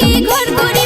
পাখি ঘর করে।